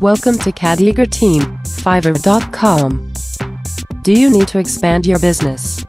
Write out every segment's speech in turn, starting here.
Welcome to CADeager Team, Fiverr.com. Do you need to expand your business?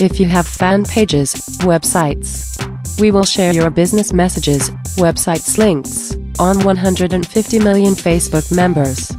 If you have fan pages, websites, we will share your business messages, websites links, on 150 million Facebook members.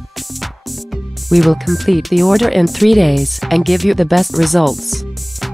We will complete the order in 3 days and give you the best results.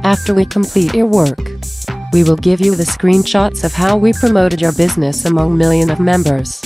After we complete your work, we will give you the screenshots of how we promoted your business among million of members.